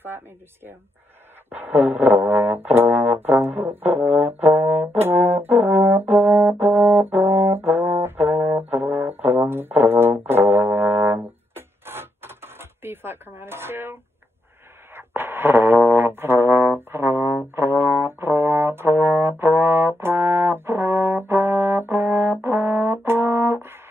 flat major scale. B flat chromatic scale.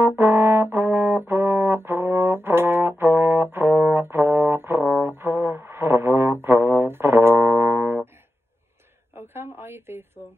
All you faithful.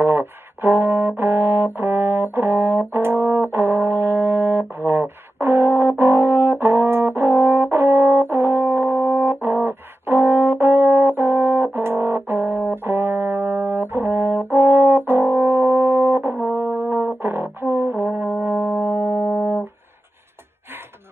Number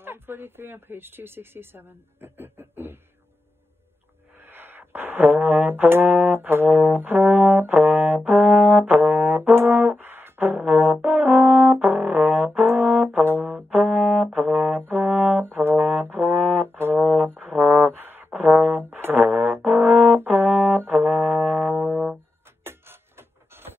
143 on page 267. Thank you.